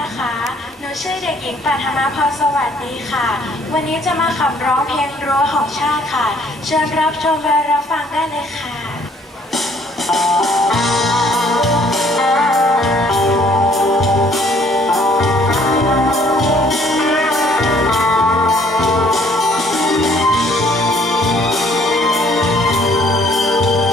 นะคะ หนูชื่อเด็กหญิงปัทมาพรสวัสดีค่ะ วันนี้จะมาขับร้องเพลงรั้วของชาติค่ะ เชิญรับชมและรับฟังได้เลยค่ะ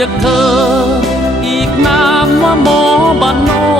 ยกเธอ อีกนามว่าหมอบ้านนอ